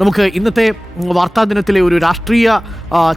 നമുക്ക് ഇന്നത്തെ വാർത്താ ദിനത്തിലെ ഒരു രാഷ്ട്രീയ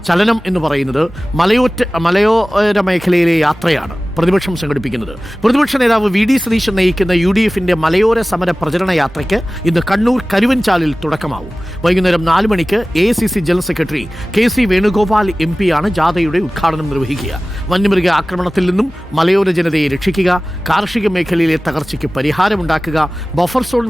ചലനം എന്ന് പറയുന്നത് മലയോറ്റ മലയോര മേഖലയിലെ യാത്രയാണ്. പ്രതിപക്ഷം സംഘടിപ്പിക്കുന്നത്. പ്രതിപക്ഷ നേതാവ് വി ഡി സതീശൻ നയിക്കുന്ന യു ഡി എഫിന്റെ മലയോര സമര പ്രചരണ യാത്രയ്ക്ക് ഇന്ന് കണ്ണൂർ കരുവൻചാലിൽ തുടക്കമാവും. വൈകുന്നേരം നാല് മണിക്ക് A C C general secretary K C Venugopal M പിയാണ് ജാഥയുടെ ഉദ്ഘാടനം നിർവഹിക്കുക. വന്യമൃഗ ആക്രമണത്തിൽ നിന്നും മലയോര ജനതയെ രക്ഷിക്കുക കാർഷിക മേഖലയിലെ തകർച്ചയ്ക്ക് പരിഹാരമുണ്ടാക്കുക ബഫർ സോൺ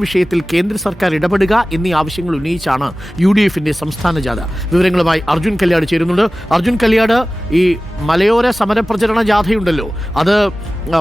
വിഷയത്തിൽ കേന്ദ്ര സർക്കാർ ഇടപെടുക എന്നീ ആവശ്യങ്ങൾ ഉന്നയിച്ചാണ് യു ഡി എഫിന്റെ സംസ്ഥാന ജാഥ. വിവരങ്ങളുമായി അർജുൻ കല്യാട് ചേരുന്നുണ്ട്. അർജുൻ കല്യാട് ഈ മലയോര സമരപ്രചരണ ജാഥയുണ്ടല്ലോ. അത്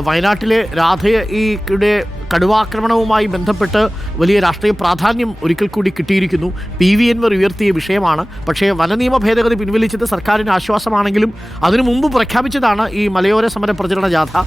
വയനാട്ടിലെ രാധയെ ഈ യുടെ കടുവാക്രമണവുമായി ബന്ധപ്പെട്ട് വലിയ രാഷ്ട്രീയ പ്രാധാന്യം ഒരിക്കൽ കൂടി കിട്ടിയിരിക്കുന്നു. പി വി എൻവർ ഉയർത്തിയ വിഷയമാണ്. പക്ഷേ വനനിയമ ഭേദഗതി പിൻവലിച്ചത് സർക്കാരിന് ആശ്വാസമാണെങ്കിലും അതിനു മുമ്പ് പ്രഖ്യാപിച്ചതാണ് ഈ മലയോര സമര പ്രചരണ ജാഥ.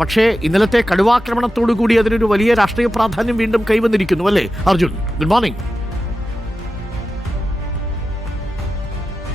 പക്ഷേ ഇന്നലത്തെ കടുവാക്രമണത്തോടു കൂടി അതിനൊരു വലിയ രാഷ്ട്രീയ പ്രാധാന്യം വീണ്ടും കൈവന്നിരിക്കുന്നു അല്ലേ? Arjun good morning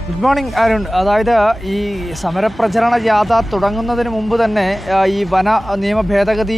good morning Arun അതായത് ഈ സമരപ്രചരണ ജാഥ തുടങ്ങുന്നതിന് മുമ്പ് തന്നെ ഈ വന നിയമ ഭേദഗതി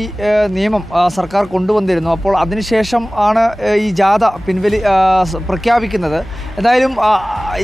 നിയമം സർക്കാർ കൊണ്ടുവന്നിരുന്നു. അപ്പോൾ അതിനുശേഷം ആണ് ഈ ജാഥ പിൻവലി പ്രഖ്യാപിക്കുന്നത്. എന്തായാലും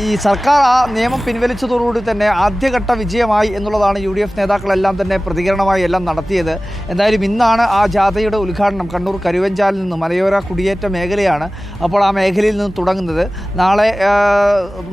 ഈ സർക്കാർ ആ നിയമം പിൻവലിച്ചതോടുകൂടി തന്നെ ആദ്യഘട്ട വിജയമായി എന്നുള്ളതാണ് യു ഡി എഫ് നേതാക്കളെല്ലാം തന്നെ പ്രതികരണമായി എല്ലാം നടത്തിയത്. എന്തായാലും ഇന്നാണ് ആ ജാഥയുടെ ഉദ്ഘാടനം. കണ്ണൂർ കരുവഞ്ചാലിൽ നിന്ന് മലയോര കുടിയേറ്റ മേഖലയാണ് അപ്പോൾ ആ മേഖലയിൽ നിന്ന് തുടങ്ങുന്നത്. നാളെ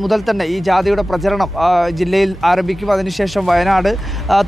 മുതൽ തന്നെ ഈ ജാഥയുടെ പ്രചരണം ജില്ലയിൽ ആരംഭിക്കും. അതിനുശേഷം വയനാട്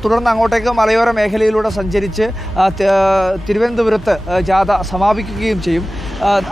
തുടർന്ന് അങ്ങോട്ടേക്ക് മലയോര മേഖലയിലൂടെ സഞ്ചരിച്ച് തിരുവനന്തപുരത്ത് ജാഥ സമാപിക്കുകയും ചെയ്യും.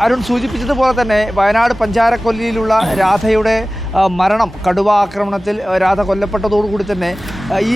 അരുൺ സൂചിപ്പിച്ചതുപോലെ തന്നെ വയനാട് പഞ്ചാരക്കൊല്ലിയിലുള്ള രാധയുടെ മരണം കടുവ ആക്രമണത്തിൽ രാധ കൊല്ലപ്പെട്ടതോടുകൂടി തന്നെ ഈ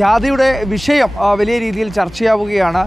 ജാതിയുടെ വിഷയം വലിയ രീതിയിൽ ചർച്ചയാവുകയാണ്.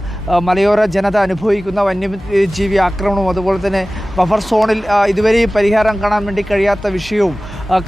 മലയോര ജനത അനുഭവിക്കുന്ന വന്യജീവി ആക്രമണവും അതുപോലെ തന്നെ ബഫർ സോണിൽ ഇതുവരെ ഇതുവരെയും പരിഹാരം കാണാൻ വേണ്ടി കഴിയാത്ത വിഷയവും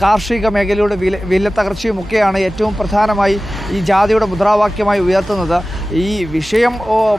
കാർഷിക മേഖലയുടെ വില വിലത്തകർച്ചയും ഒക്കെയാണ് ഏറ്റവും പ്രധാനമായി ഈ ജാതിയുടെ മുദ്രാവാക്യമായി ഉയർത്തുന്നത്. ഈ വിഷയം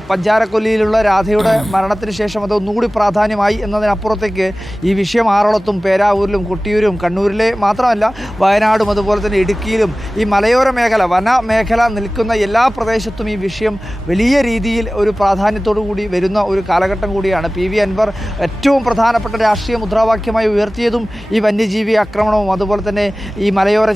പഞ്ചാരക്കൊല്ലിയിലുള്ള രാധയുടെ മരണത്തിന് ശേഷം അത് ഒന്നുകൂടി പ്രാധാന്യമായി എന്നതിനപ്പുറത്തേക്ക് ഈ വിഷയം ആറളത്തും പേരാവൂരിലും കൊട്ടിയൂരും കണ്ണൂരിലെ മാത്രമല്ല വയനാടും അതുപോലെ തന്നെ ഇടുക്കിയിലും ഈ മലയോര മേഖല വന മേഖല നിൽക്കുന്ന എല്ലാ പ്രദേശത്തും ഈ വിഷയം വലിയ രീതിയിൽ ഒരു പ്രാധാന്യത്തോടു കൂടി വരുന്ന ഒരു കാലഘട്ടം കൂടിയാണ്. പി വി അൻവർ ഏറ്റവും പ്രധാനപ്പെട്ട രാഷ്ട്രീയ മുദ്രാവാക്യമായി ഉയർത്തിയതും ഈ വന്യജീവി ആക്രമണവും അതുപോലെ തന്നെ ഈ മലയോര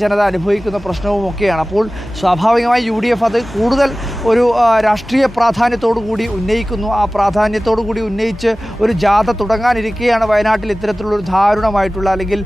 ജനത അനുഭവിക്കുന്ന പ്രശ്നവും ഒക്കെയാണ്. അപ്പോൾ സ്വാഭാവികമായി യു ഡി എഫ് അത് കൂടുതൽ ഒരു രാഷ്ട്രീയ പ്രാധാന്യത്തോടു കൂടി ഉന്നയിക്കുന്നു. ആ പ്രാധാന്യത്തോടു കൂടി ഉന്നയിച്ച് ഒരു ജാഥ തുടങ്ങാനിരിക്കുകയാണ് വയനാട്ടിൽ ഇത്തരത്തിലുള്ളൊരു ദാരുണമായിട്ടുള്ള അല്ലെങ്കിൽ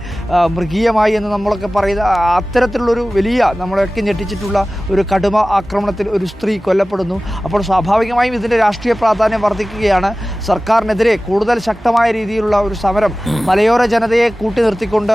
മൃഗീയമായി എന്ന് നമ്മളൊക്കെ പറയുന്ന അത്തരത്തിലുള്ളൊരു വലിയ നമ്മളൊക്കെ ഞെട്ടിച്ചിട്ടുള്ള ഒരു കടുമ ആക്രമണത്തിൽ ഒരു സ്ത്രീ കൊല്ലപ്പെടുന്നു. അപ്പോൾ സ്വാഭാവികമായും ഇതിന്റെ രാഷ്ട്രീയ പ്രാധാന്യം വർദ്ധിക്കുകയാണ്. സർക്കാരിനെതിരെ കൂടുതൽ ശക്തമായ രീതിയിലുള്ള ഒരു സമരം മലയോര ജനതയെ കൂട്ടി നിർത്തിക്കൊണ്ട്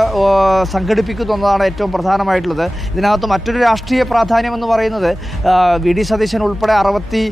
സംഘടിപ്പിക്കുന്നു എന്നതാണ് ഏറ്റവും പ്രധാനമായിട്ടുള്ളത്. ഇതിനകത്ത് മറ്റൊരു രാഷ്ട്രീയ പ്രാധാന്യം എന്ന് പറയുന്നത് വി. ഡി. സതീശൻ ഉൾപ്പെടെ അറുപത്തി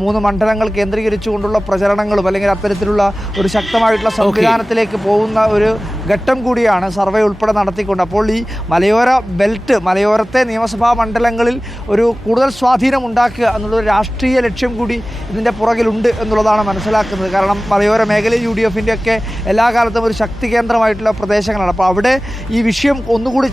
മൂന്ന് മണ്ഡലങ്ങൾ കേന്ദ്രീകരിച്ചുകൊണ്ടുള്ള പ്രചരണങ്ങളും അല്ലെങ്കിൽ അത്തരത്തിലുള്ള ഒരു ശക്തമായിട്ടുള്ള സംവിധാനത്തിലേക്ക് പോകുന്ന ഒരു ഘട്ടം കൂടിയാണ് സർവേ ഉൾപ്പെടെ നടത്തിക്കൊണ്ട്. അപ്പോൾ ഈ മലയോര ബെൽറ്റ് മലയോരത്തെ നിയമസഭാ മണ്ഡലങ്ങളിൽ ഒരു കൂടുതൽ സ്വാധീനം ഉണ്ടാക്കുക എന്നുള്ളൊരു രാഷ്ട്രീയ ലക്ഷ്യം കൂടി ഇതിന്റെ പുറകിലുണ്ട് എന്നുള്ളതാണ് മനസ്സിലാക്കുന്നത്. കാരണം മലയോര മേഖല യു ഡി എഫിന്റെ ഒക്കെ എല്ലാ കാലത്തും ഒരു ശക്തി കേന്ദ്രമായിട്ടുള്ള പ്രദേശങ്ങളാണ്. അപ്പോൾ അവിടെ ഈ വിഷയം ഒന്നുകൂടി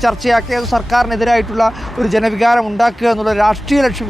ചർച്ചയാക്കി അത് സർക്കാരിനെതിരായിട്ടുള്ള ഒരു ജനവികാരം ഉണ്ടാക്കുക എന്നുള്ള രാഷ്ട്രീയ ലക്ഷ്യം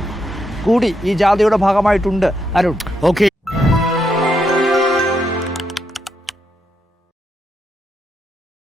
കൂടി ഈ ജാഥയുടെ ഭാഗമായിട്ടുണ്ട് അരുൺ. ഓക്കെ